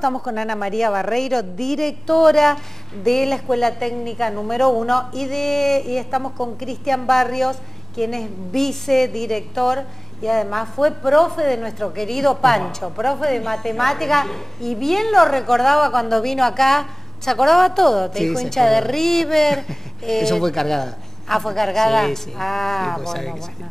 Estamos con Ana María Barreiro, directora de la Escuela Técnica número 1 y, y estamos con Cristian Barrios, quien es vicedirector y además fue profe de nuestro querido Pancho, profe de matemática y bien lo recordaba cuando vino acá, se acordaba todo, te dijo hincha de River. Eso fue cargada. Ah, fue cargada. Sí, sí. Ah, bueno, bueno.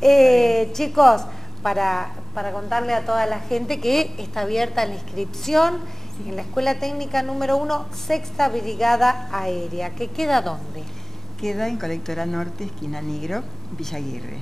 Eh, chicos, para, para contarle a toda la gente que está abierta la inscripción en la Escuela Técnica número 1, Sexta Brigada Aérea, que queda dónde? Queda en Colectora Norte, esquina Negro, Villaguirre.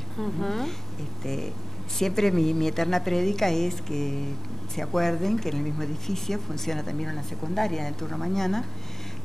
este, siempre mi, mi, eterna prédica es que se acuerden que en el mismo edificio funciona también una secundaria en el turno mañana.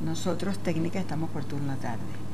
Nosotros, técnica, estamos por turno tarde.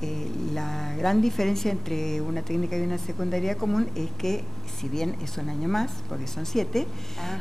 Eh, la gran diferencia entre una técnica y una secundaria común es que, si bien es un año más, porque son siete,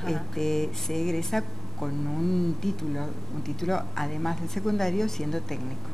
este, se egresa con un título, un título además del secundario siendo técnico.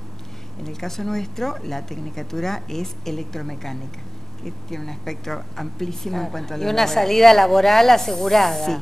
En el caso nuestro, la tecnicatura es electromecánica, que tiene un espectro amplísimo en cuanto a la Y una salida laboral asegurada. Sí,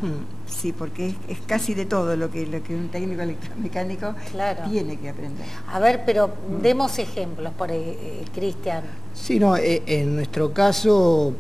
sí porque es, casi de todo lo que, lo que un técnico electromecánico tiene que aprender. A ver, pero demos ejemplos, por eh, Cristian. Sí, no, eh, en nuestro caso,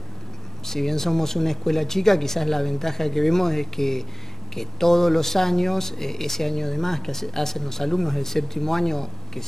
si bien somos una escuela chica, quizás la ventaja que vemos es que que todos los años, eh, ese año de más que hacen los alumnos del séptimo año, que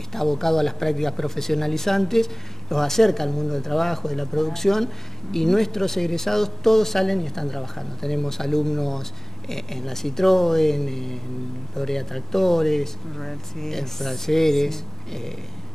está abocado a las prácticas profesionalizantes, los acerca al mundo del trabajo, de la producción, y nuestros egresados todos salen y están trabajando. Tenemos alumnos eh, en la Citroën, en Lorea Tractores, en Franceres,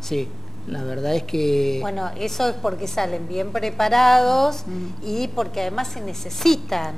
sí. La verdad es que... Bueno, eso es porque salen bien preparados y porque además se necesitan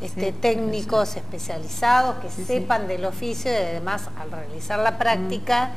este, técnicos especializados que sepan del oficio y además al realizar la práctica,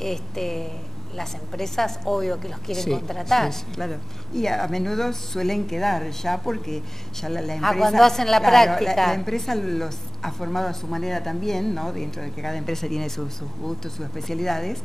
este, las empresas obvio que los quieren contratar. claro. Y a, menudo suelen quedar ya porque ya la, empresa... Ah, cuando hacen la práctica. La, empresa los ha formado a su manera también, ¿no? Dentro de que cada empresa tiene sus, gustos, sus especialidades.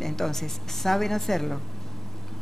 Entonces, saben hacerlo.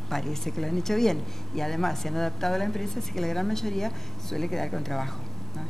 Parece que lo han hecho bien. Y además se han adaptado a la empresa, así que la gran mayoría suele quedar con trabajo.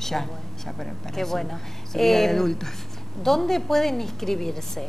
Ya, ya para, para Qué bueno. de em, adultos. ¿Dónde pueden inscribirse?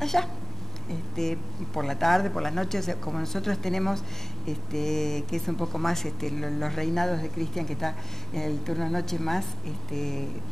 Allá este, por la tarde, por las noches, como nosotros tenemos, este, que es un poco más este, los reinados de Cristian, que está en el turno noche más,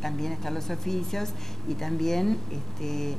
también están los oficios y también este,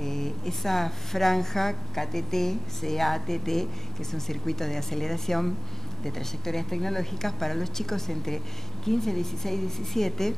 eh, esa franja KTT, CATT, que es un circuito de aceleración de trayectorias tecnológicas para los chicos entre 15, 16 y 17,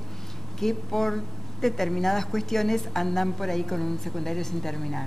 que por determinadas cuestiones andan por ahí con un secundario sin terminar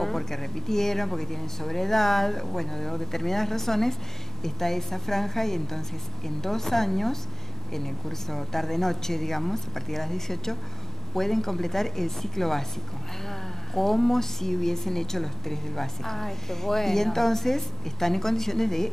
o porque repitieron, porque tienen sobredad, bueno, de determinadas razones, está esa franja y entonces en dos años, en el curso tarde-noche, digamos, a partir de las 18, pueden completar el ciclo básico, ah. como si hubiesen hecho los tres del básico. Y entonces están en condiciones de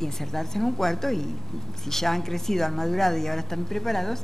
insertarse en un cuarto y si ya han crecido, han madurado y ahora están preparados,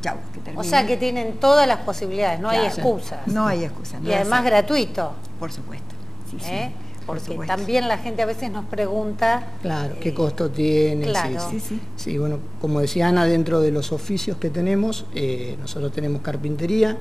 chau, que O sea que tienen todas las posibilidades, no hay excusas. No hay excusas. y además gratuito. Por supuesto. Sí, ¿Eh? Porque también la gente a veces nos pregunta... Claro, ¿qué costo tiene? Claro. Sí, sí. Sí, bueno, como decía Ana, dentro de los oficios que tenemos, eh, nosotros tenemos carpintería,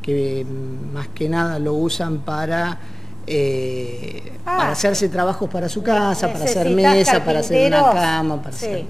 que mm, más que nada lo usan para... Eh, ah. para hacerse trabajos para su casa, para hacer mesa, para hacer una cama, para hacer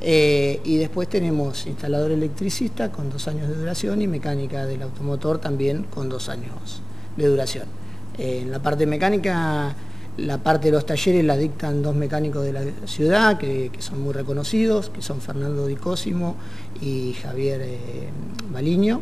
eh, y después tenemos instalador electricista con dos años de duración y mecánica del automotor también con dos años de duración. Eh, en la parte mecánica, la parte de los talleres la dictan dos mecánicos de la ciudad que, son muy reconocidos, que son Fernando Di Cosimo y Javier eh, Baliño.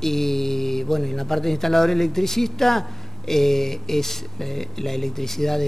Y bueno, en la parte de instalador electricista, eh, es eh, la electricidad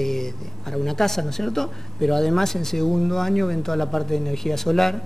para una casa, ¿no es cierto? Pero además en segundo año ven toda la parte de energía solar,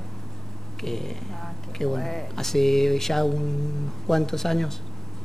que, ah, bueno, hace ya unos cuantos años,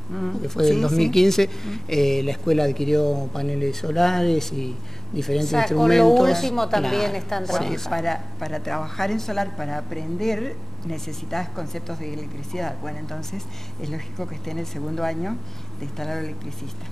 mm, que fue en 2015, mm. eh, la escuela adquirió paneles solares y diferentes instrumentos. Con lo último también están trabajando. Para, para trabajar en solar, para aprender, necesitas conceptos de electricidad. Bueno, entonces es lógico que esté en el segundo año de instalar electricista.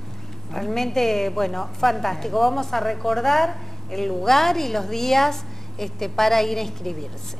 Realmente, bueno, fantástico. Vamos a recordar el lugar y los días este, para ir a inscribirse.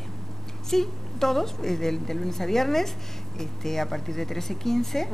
Sí, todos, de, lunes a viernes, este, a partir de 13.15.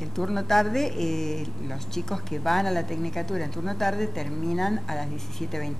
El turno tarde, eh, los chicos que van a la tecnicatura en turno tarde terminan a las 17.25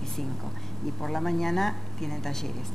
y por la mañana tienen talleres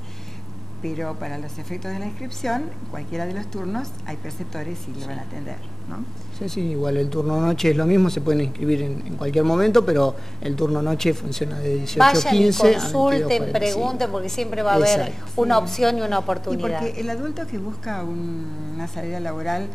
pero para los efectos de la inscripción, cualquiera de los turnos hay preceptores y le van a atender. ¿No? Sí, sí, igual el turno noche es lo mismo, se pueden inscribir en, cualquier momento, pero el turno noche funciona de 18 a 15. consulten, pregunten, porque siempre va a haber una opción y una oportunidad. Y porque el adulto que busca una salida laboral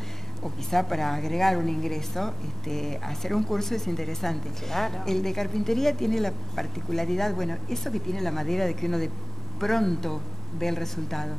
o quizá para agregar un ingreso, este, hacer un curso es interesante. Claro. El de carpintería tiene la particularidad, bueno, eso que tiene la madera de que uno de pronto ve el resultado.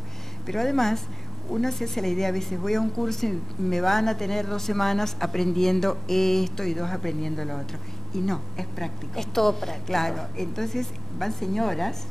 Pero además, uno se hace la idea, a veces voy a un curso y me van a tener dos semanas aprendiendo esto y dos aprendiendo lo otro. Y no, es práctico. Es todo práctico. Claro, entonces van señoras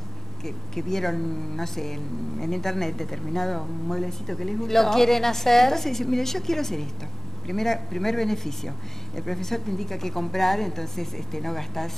que, vieron, no sé, en, internet determinado mueblecito que les gustó. Lo quieren hacer. Entonces dicen, mire, yo quiero hacer esto. Primera, primer beneficio. El profesor te indica qué comprar, entonces este, no gastas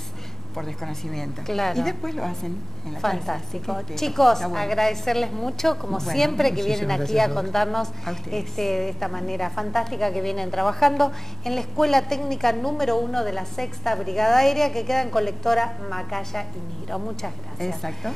por desconocimiento. Claro. Y después lo hacen en la Fantástico. Chicos, agradecerles mucho, como siempre, que vienen aquí a contarnos este, de esta manera fantástica que vienen trabajando en la Escuela Técnica número uno de la Sexta Brigada Aérea que queda en Colectora Macaya y Niro. Muchas gracias. Exacto.